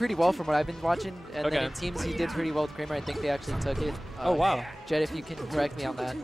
pretty well from what I've been watching. And Okay. then in teams, he did pretty well with Kramer. I think they actually took it. Oh, Uh, wow. Jed, if you can correct me on that.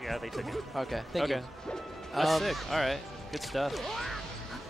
Yeah, they took it. Okay, thank okay. you. That's Um, sick. All right. Good stuff.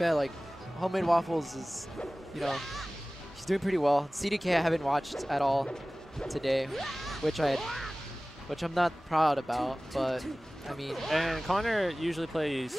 Yeah, like homemade waffles is, you know, he's doing pretty well. CDK I haven't watched at all today, which I, which I'm not proud about. But I mean, And Connor usually plays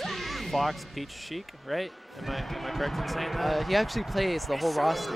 Fox, Peach, Sheik, right? Am I am I correct in saying that? uh, he actually plays the whole roster.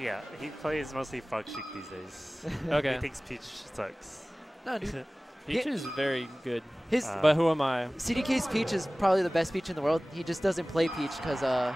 Yeah, he plays mostly Fox Sheik these days. okay. He thinks Peach sucks. No, dude. Peach is very good. His Uh, But who am I? CDK's Peach is probably the best Peach in the world. He just doesn't play Peach because, uh,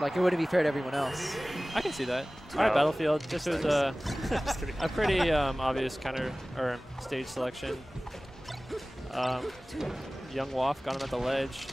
like, it wouldn't be fair to everyone else. I can see that. All right, Oh. Battlefield. This was a, Just a pretty um, obvious counter or stage selection. Um, young Waff got him at the ledge.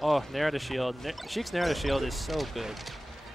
Oh, Nair to shield. Na Sheik's Nair to shield is so good.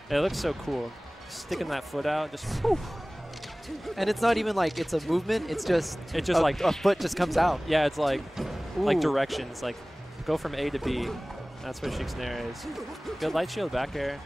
And it looks so cool. Sticking that foot out, just whew, And it's not even like it's a movement. It's just it just a, like a foot just comes out. yeah, it's like like directions, like go from A to B. That's where Sheik's Nair is. Good light shield back air.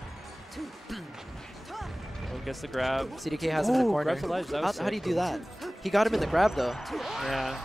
Oh, gets the grab. CDK has him in the corner. grab ledge, How, was how do you sick. do that? He got him in the grab though. Yeah.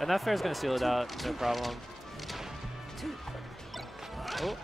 And that fair is going to seal it out, no problem. Oh.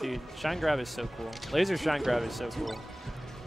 Dude, shine grab is so cool. Laser shine grab is so cool.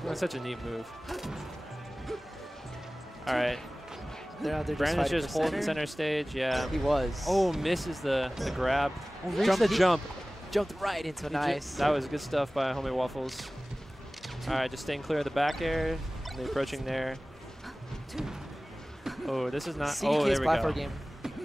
That's such a neat move. All right. They're out there Brandon's fighting just holding center stage. Yeah. He was. Oh, misses the, the grab. Oh, Jump- the jump. Jumped right into nice. That was good stuff by Homie Waffles. All right, just staying clear of the back air. The approaching there. Oh, this is not. CDK's oh, there we go. game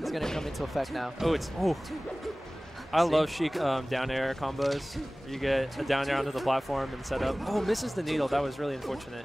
is going to come into effect now. Oh, it's oh. I See? love Sheik um, down air combos. You get a down air onto the platform and set up. Oh, misses the needle. That was really unfortunate.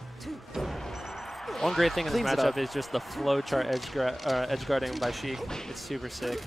One great thing in this matchup up. is just the flow chart edge, uh, edge guarding by Sheik. It's super sick.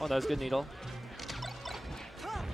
Oh, that was good needle.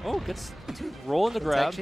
Oh, gets roll in the grab.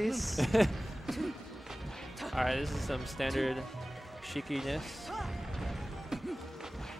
All right, this is some standard Sheikiness.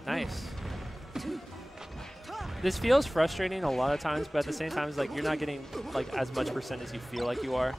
Nice. This feels frustrating a lot of times, but at the same time, it's like you're not getting like as much percent as you feel like you are.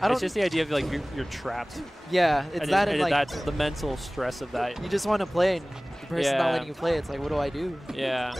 I don't. It's just the idea of like you're, you're trapped. yeah, it's and that it, and and like that's the mental stress of that. you just want to play and the person's Yeah. not letting you play. It's like, what do I do? Yeah.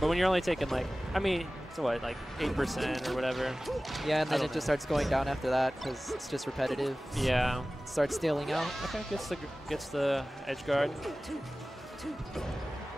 But when you're only taking like, I mean, so what, like 8% or whatever. Yeah, and then it just starts going down after that because it's just repetitive. Yeah. It starts stealing out. Okay, gets the gets the edge guard.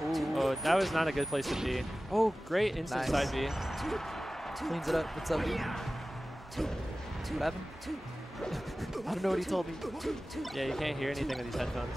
Ooh, Oh, that was not a good place to be. Oh, great instant Nice. side B. cleans it up. What's up? What happened? I don't know what he told me. Yeah, you can't hear anything with these headphones.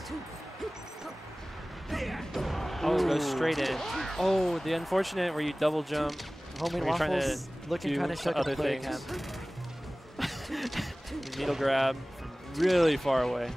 Oh, it goes straight in. Oh, the unfortunate where you double jump. Homemade Are you trying to waffles looking kind of shook other things? needle grab from really far away.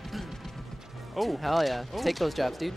Oh, Hell yeah. Oh. Take those jabs, dude.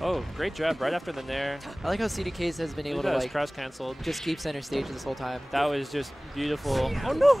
oh, great jab right after the nair. I like how CDKs has been able to like cross canceled. just keep center stage this whole time. That was just beautiful. Oh no,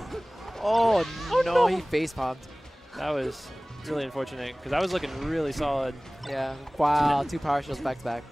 Oh, Oh, no, no. he oh, face popped. that was really unfortunate because I was looking really solid. Yeah. Wow, two power shields back to back.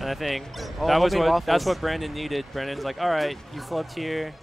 And I think Oh, that was what homemade that's what Brandon needed. Brandon's like, all right, you flubbed here.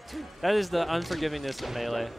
That is the unforgivingness of melee.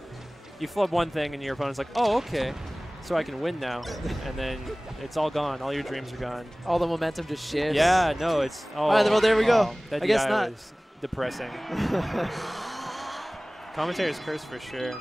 You flub one thing and your opponent's like, oh, okay, so I can win now, and then it's all gone. All your dreams are gone. All the momentum just shifts. Yeah, no, it's oh. right, well, there we go. oh, I guess not. Depressing. Commentator's curse for sure.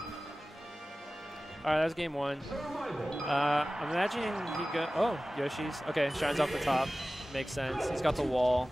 All right, that's game one. Uh, I'm imagining he go. Oh, Yoshi's. Okay, shines off the top. Makes sense. He's got the wall.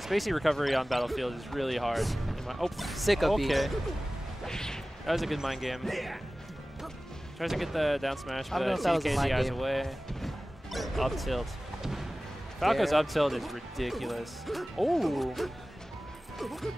Spacie recovery on Battlefield is really hard. In my, oh, Sick up okay. That was a good mind game. Tries to get the down smash, but don't know if that was a CKZ eyes game. away. Up tilt. Falco's Yeah. up tilt is ridiculous. Oh!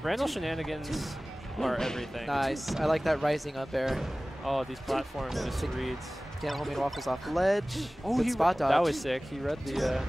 Randall shenanigans are everything. Nice. I like that rising up air. Oh, these platforms just Sick. reads. Can't homemade waffles off the ledge. Oh, Good he spot dodge. That was sick. He read the uh,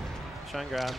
shine grab.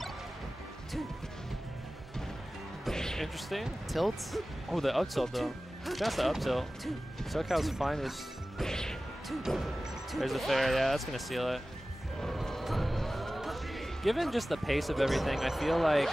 Interesting. tilt. Oh, the up tilt though. That's the up tilt. SoCal's finest. There's a fair. Yeah, that's gonna seal it. Given just the pace of everything, I feel like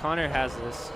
Connor has this.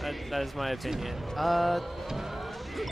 That, that is my opinion. Uh,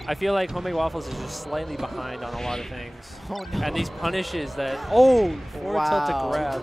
I feel like Homemade Waffles is just slightly behind on a lot of things. oh no. And these punishes that oh forward tilt to grab.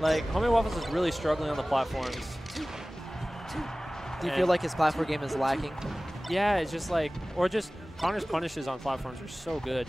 Like Homemade Waffles is really struggling on the platforms. Do you feel like his platform game is lacking? Yeah, it's just like or just Connor's punishes on platforms are so good.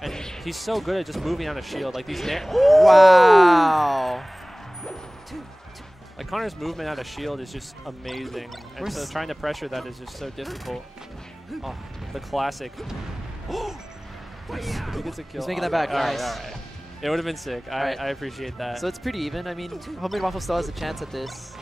And he's so good at just moving out of shield. Like these Wow. Like Connor's movement out of shield is just amazing. And so trying to pressure that is just so difficult. Oh, the classic. he gets a kill. He's making that back, All right, nice. all right. It would have been sick. I, Alright. I appreciate that. So it's pretty even. I mean, Homemade Waffle still has a chance at this.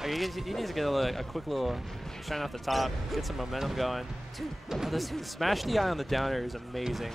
Like, he, needs- he needs to get a, a quick little shine off the top, get some momentum going. Oh, this the eye on the downer is amazing.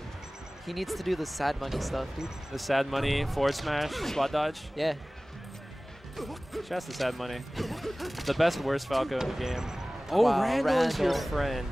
He needs to do the sad money stuff, dude. The sad money forward smash, spot dodge. Yeah. Shouts to sad money. The best worst Falco in the game. Oh, Wow, Randall is your friend.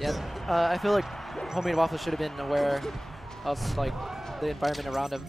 Yeah. Uh, I feel like Homemade Waffle should have been aware of like the environment around him.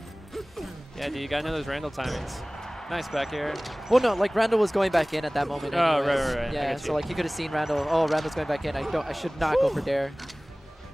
Yeah, dude, you gotta know those Randall timings. Nice back air. Well, no, like Randall was going back in at that moment. Oh, right, anyways. right, right. I Yeah, so like you could have seen Randall. Oh, Randall's going back in. I don't. I should not go for dair.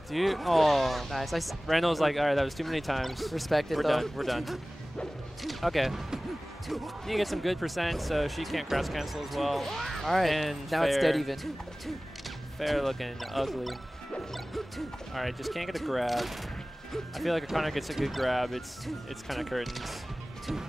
Dude, oh. Nice. I s- Randall's like, all right, that was too many times. Respected. We're though. done. We're done. Okay. You get some good percent, so she can't cross cancel as well. All right. And now it's dead even. Fair looking, ugly. All right, just can't get a grab. I feel like if Connor gets a good grab, it's it's kind of curtains.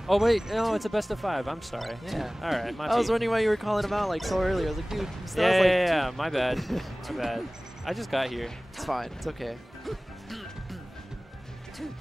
Oh wait, no, it's a best of five. I'm sorry. Yeah. All right, my I was wondering why you were calling him out like so early. I was like, dude, still Yeah, like, yeah, yeah, yeah, my bad. my bad. I just got here. it's fine. It's okay.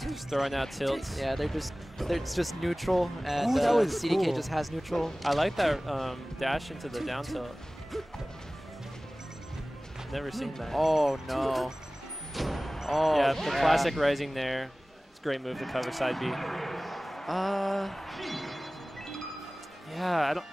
Just throwing out tilts. Yeah, they're just it's just neutral, and Ooh, that uh, was CDK cool. just has neutral. I like that um, dash into the down tilt. Never seen that. Oh no. Oh. yeah, the classic rising there. It's a great move to cover side B. Uh, Yeah, I don't.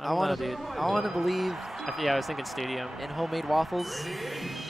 I, I want to. dude. I want to believe I th- yeah, I was thinking stadium. And homemade waffles.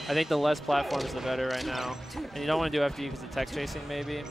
I think the less platforms, the better right now. And you don't want to do FD because of tech chasing, maybe.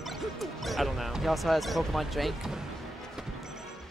I don't know. He also has Pokemon Jank.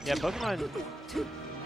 Yeah, Pokemon.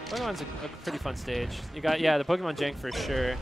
Pokemon's a, a pretty fun stage. You got yeah, the Pokemon Jank for sure.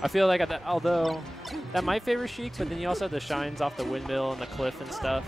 I feel like at the, although that might favor Sheik, but then you also have the shines off the windmill and the cliff and stuff.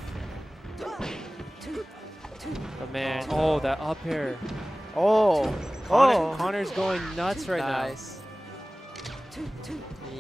But man, oh that up air. Oh. Connor, oh. Connor's going nuts right now. nice.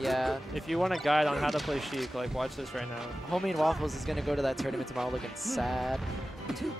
Yeah. If you want a guide on how to play Sheik, like watch this right now. Homemade waffles is gonna go to that tournament tomorrow looking sad. Then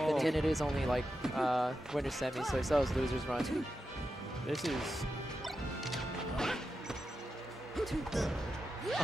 Oh, again, it is only like uh, winter semi, so he still has losers run. this is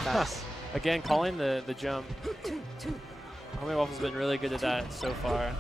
nice. again calling the the jump. Homie Waffles has been really good at that so far.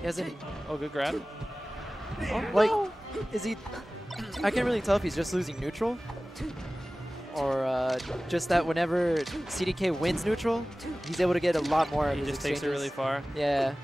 He hasn't Oh, good grab. like. Is he? I can't really tell if he's just losing neutral, or uh, just that whenever CDK wins neutral, he's able to get a lot more of He just takes it really far. Yeah.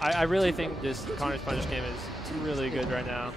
I, I really think this Connor's punish game is really good right now.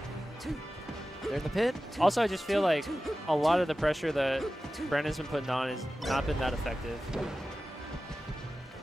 They're in the pit. Also, I just feel like a lot of the pressure that Brandon's been putting on has not been that effective.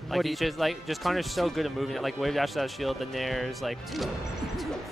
What Like do he's you- just like just Connor's so good at moving it, like wave dash out of shield, the nairs, like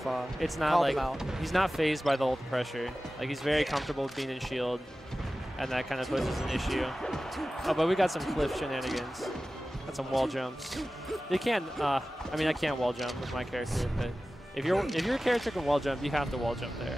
Fuck. it's not Called like he's not fazed by the ult pressure. Like he's very comfortable being in shield, and that kind of poses an issue. Oh, but we got some cliff shenanigans. Got some wall jumps. You can't. Uh, I mean, I can't wall jump with my character, but if your if your character can wall jump, you have to wall jump there.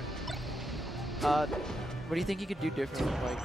Uh, what do you think he could do differently? Like,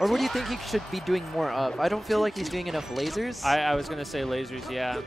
or what do you think he should be doing more of? I don't feel like he's doing enough lasers, I, I was gonna say lasers, yeah.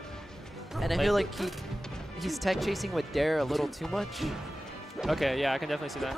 and I feel like he he's tech chasing with Dair a little too much. Okay, yeah, I can definitely see that.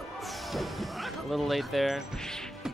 A little late there.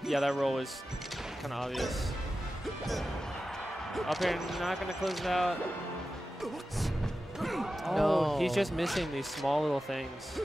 Yeah, that roll was kind of obvious. Up here, not gonna close it out. Oh, he's just missing these small little things.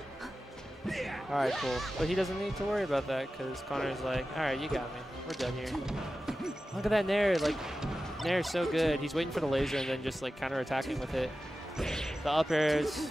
All right, cool. But he doesn't need to worry about that because Connor's like, all right, you got me. We're done here. Look at that Nair. Like, Nair's so good. He's waiting for the laser and then just like counter-attacking with it. The up airs.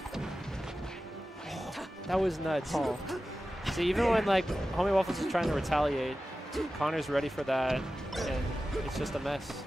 That was nuts. See, even when like Homie Waffles is trying to retaliate, Connor's ready for that, and it's just a mess.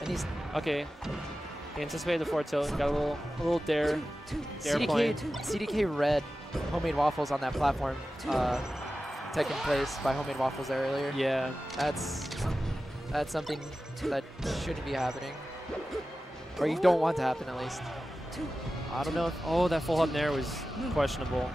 And he's Okay, He anticipated the forward tilt, got a little, a little dair, dair point. CDK, CDK read homemade waffles on that platform. Uh, taken place by homemade waffles there earlier. Yeah, That's that's something that shouldn't be happening, or you don't want to happen at least. I don't know if Oh, that full hop nair was questionable.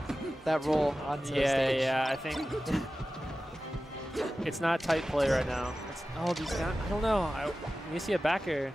that roll onto the Yeah, stage. yeah, I think it's not tight play right now. It's, oh, these guys, I don't know. I, you see a back air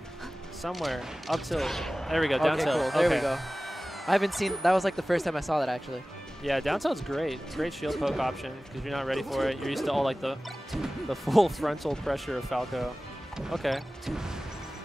somewhere. Up tilt. There we go, down okay, tilt. cool. There okay. we go. I haven't seen. That was like the first time I saw that actually. Yeah, down tilt's great. Great shield poke option because you're not ready for it. You're used to all like the the full frontal pressure of Falco. Okay.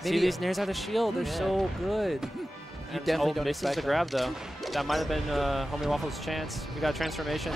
Maybe- see these nairs out of shield. They're Yeah. so good. You And- definitely oh, don't misses the grab though. That might have been uh, Homie Waffle's chance. We got transformation.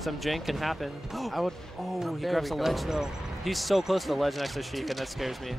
Some jank can happen. I would. Oh, he There grabs a go. ledge though. He's so close to the ledge next to Sheik, and that scares me.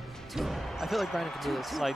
I feel like Brandon can do this. Like,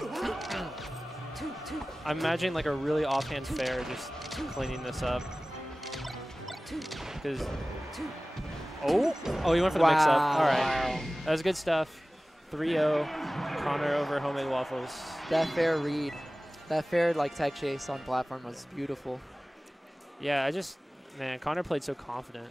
I'm imagining like a really offhand fair just cleaning this up. Because, oh, oh, he went for the mix-up. All right, that was good stuff. 3-0, Connor over homemade waffles. That fair read, that fair like tech chase on platform was beautiful. Yeah, I just, man, Connor played so confident.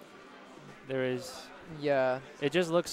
There is, Yeah. it just looks